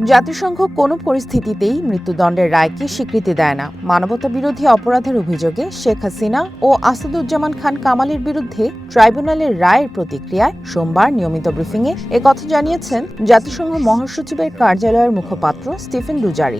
জাতিসংঘ কোনো পরিস্থিতিতেই মৃত্যুদণ্ডের রায়কে স্বীকৃতি দেয় না। মানবতা বিরোধী অপরাধের অভিযোগে শেখ হাসিনা ও আসাদুজ্জামান খান কামালের বিরুদ্ধে ট্রাইব্যুনালের রায়ের প্রতিক্রিয়ায় সোমবার নিয়মিত ব্রিফিংয়ে একথা জানিয়েছেন জাতিসংঘ মহাসচিবের কার্যালয়ের মুখপাত্র Stephen Dujarric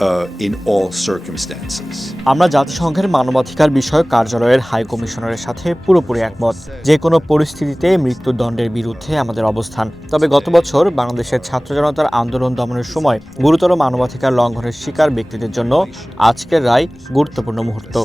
uh, in all circumstances. আমরা জাতিসংঘের মানবাধিকার বিষয়ক কার্যালয়ের হাই কমিশনারের সাথে পুরোপুরি একমত। যে কোনো পরিস্থিতিতে মৃত্যুদণ্ডের বিরুদ্ধে আমাদের অবস্থান। তবে গত বছর বাংলাদেশের ছাত্র জনতার আন্দোলন দমনের সময় গুরুতর মানবাধিকার লঙ্ঘনের শিকার ব্যক্তিদের জন্য আজকের রায় গুরুত্বপূর্ণ মুহূর্ত।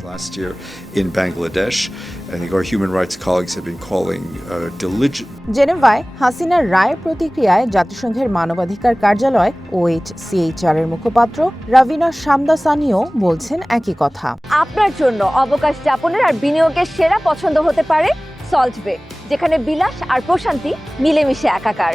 Last year in Bangladesh, I think our human rights colleagues have been calling uh, diligent. জেনেভায় হাসিনার রায়ের প্রতিক্রিয়ায় জাতিসংঘের মানবাধিকার কার্যালয় ওএইচসিএইচআর এর মুখপাত্র রাভিনা সামদাসানিও বলছেন একই কথা আপনার জন্য অবকাশ যাপনের আর বিনিয়োগের সেরা পছন্দ হতে পারে সল্ট বে যেখানে বিলাস আর প্রশান্তি মিলেমিশে একাকার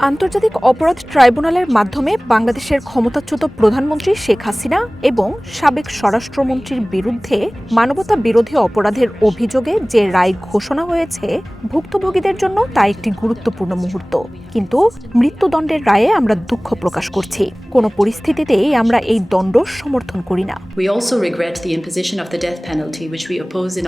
আন্তর্জাতিক অপরাধ ট্রাইব্যুনালের মাধ্যমে বাংলাদেশের ক্ষমতাচ্যুত প্রধানমন্ত্রী শেখ হাসিনা এবং সাবেক স্বরাষ্ট্রমন্ত্রীর বিরুদ্ধে মানবতা বিরোধী অপরাধের অভিযোগে যে রায় ঘোষণা হয়েছে ভুক্তভোগীদের জন্য তা একটি গুরুত্বপূর্ণ মুহূর্ত। কিন্তু মৃত্যুদণ্ডের রায়ে আমরা দুঃখ প্রকাশ করছি। কোনো পরিস্থিতিতেই আমরা এই দণ্ড সমর্থন করি না। We also regret the imposition of the death penalty, which we oppose in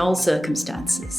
all circumstances.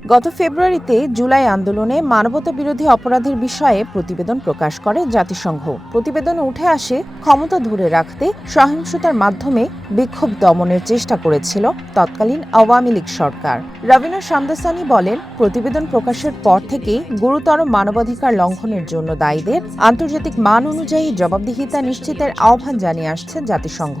গত ফেব্রুয়ারিতে জুলাই আন্দোলনে মানবতা বিরোধী অপরাধের বিষয়ে প্রতিবেদন প্রকাশ করে জাতিসংঘ। প্রতিবেদনে উঠে আসে ক্ষমতা ধরে রাখতে সহিংসতার মাধ্যমে বিক্ষোভ দমনের চেষ্টা করেছিল তৎকালীন আওয়ামী লীগ সরকার। রবিনা শামদাসানি বলেন প্রতিবেদন প্রকাশের পর থেকেই গুরুতর মানবাধিকার লঙ্ঘনের জন্য দায়ীদের আন্তর্জাতিক মান অনুযায়ী জবাবদিহিতা নিশ্চিতের আহ্বান জানিয়ে আসছে জাতিসংঘ.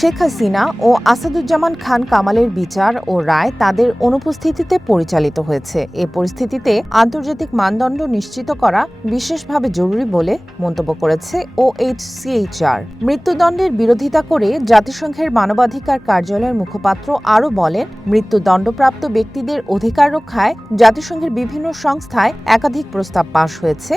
শেখ হাসিনা ও আসাদুজ্জামান খান কামালের বিচার ও রায় তাদের অনুপস্থিতিতে পরিচালিত হয়েছে। এ পরিস্থিতিতে আন্তর্জাতিক মানদণ্ড নিশ্চিত করা বিশেষভাবে জরুরি বলে মন্তব্য করেছে ও এইচসিএইচআর মৃত্যুদণ্ডের বিরোধিতা করে জাতিসংঘের মানবাধিকার কার্যালয়ের মুখপাত্র আরও বলেন, মৃত্যুদণ্ডপ্রাপ্ত ব্যক্তিদের অধিকার রক্ষায় জাতিসংঘের বিভিন্ন সংস্থায় একাধিক প্রস্তাব পাশ হয়েছে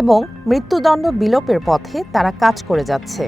এবং মৃত্যুদণ্ড বিলোপের পথে তারা কাজ করে যাচ্ছে।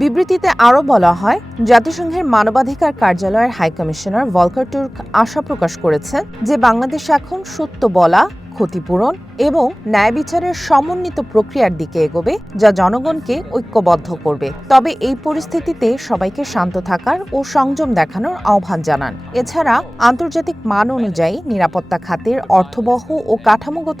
বিবৃতিতে আরও বলা হয়, জাতিসংঘের মানবাধিকার কার্যালয়ের হাইকমিশনার ভলকার টুর্ক আশা প্রকাশ করেছেন যে বাংলাদেশ এখন সত্য বলা ক্ষতিপূরণ এবং ন্যায় বিচারের সমন্বিত প্রক্রিয়ার দিকে এগোবে, যা জনগণকে ঐক্যবদ্ধ করবে। তবে এই পরিস্থিতিতে সবাইকে শান্ত থাকার ও সংযম দেখানোর আহ্বান জানান। এছাড়া, আন্তর্জাতিক মান অনুযায়ী নিরাপত্তা খাতের অর্থবহ ও কাঠামোগত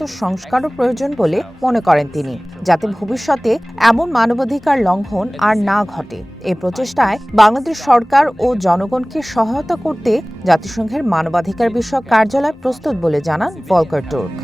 সংস্কারও প্রয়োজন বলে মনে করেন তিনি, যাতে ভবিষ্যতে এমন মানবাধিকার লঙ্ঘন আর না ঘটে। এ প্রচেষ্টায় বাংলাদেশ সরকার ও জনগণকে সহায়তা করতে জাতিসংঘের মানবাধিকার বিষয়ক কার্যালয় প্রস্তুত বলে জানান ভলকার তুর্ক।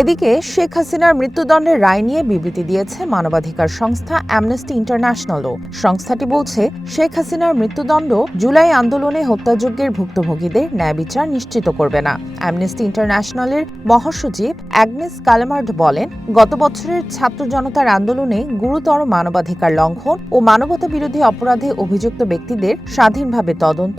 এদিকে শেখ হাসিনার মৃত্যুদণ্ডের রায় নিয়ে বিবৃতি দিয়েছে মানবাধিকার সংস্থা অ্যামনেস্টি ইন্টারন্যাশনালও সংস্থাটি বলছে, শেখ হাসিনার মৃত্যুদণ্ড জুলাই আন্দোলনে হত্যাযজ্ঞের ভুক্তভোগীদের ন্যায় বিচার নিশ্চিত করবে না। অ্যামনেস্টি ইন্টারন্যাশনালের মহাসচিব অ্যাগনেস কালেমার্ড বলেন, গত বছরের ছাত্র জনতার আন্দোলনে গুরুতর মানবাধিকার লঙ্ঘন ও মানবতা বিরোধী অপরাধে অভিযুক্ত ব্যক্তিদের স্বাধীনভাবে তদন্ত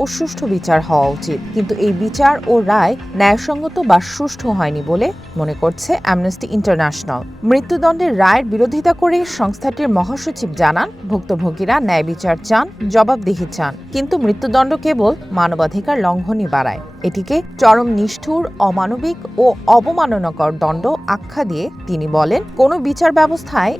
ও সুষ্ঠু বিচার হওয়া উচিত। কিন্তু এই বিচার ও রায় ন্যায়সঙ্গত বা সুষ্ঠু হয়নি বলে মনে করছে অ্যামনেস্টি ইন্টারন্যাশনাল মৃত্যুদণ্ডের রায়ের বিরোধিতা করে সংস্থাটির মহাসচিব জানান, ভুক্তভোগীরা ন্যায় বিচার চান, জবাবদিহি চান, কিন্তু মৃত্যুদণ্ড কেবল মানবাধিকার লঙ্ঘনই বাড়ায়। এটিকে চরম নিষ্ঠুর, অমানবিক ও অবমাননাকর দণ্ড আখ্যা দিয়ে তিনি বলেন, কোনো বিচার ব্যবস্থায়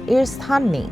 এর স্থান নেই।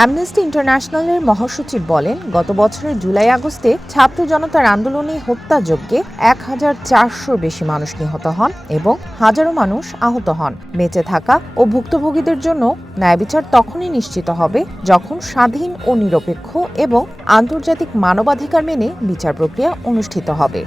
অ্যামনেস্টি ইন্টারন্যাশনালের মহাসচিব বলেন, গত বছরের জুলাই আগস্টে ছাত্র জনতার আন্দোলনে হত্যাযজ্ঞে এক হাজার চারশোর বেশি মানুষ নিহত হন এবং হাজারো মানুষ আহত হন। বেঁচে থাকা ও ভুক্তভোগীদের জন্য ন্যায় বিচার তখনই নিশ্চিত হবে যখন স্বাধীন ও নিরপেক্ষ এবং আন্তর্জাতিক মানবাধিকার মেনে বিচার প্রক্রিয়া অনুষ্ঠিত হবে।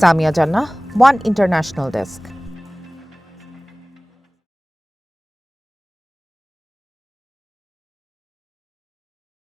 সামিয়া জান্নাহ ওয়ান ইন্টারন্যাশনাল ডেস্ক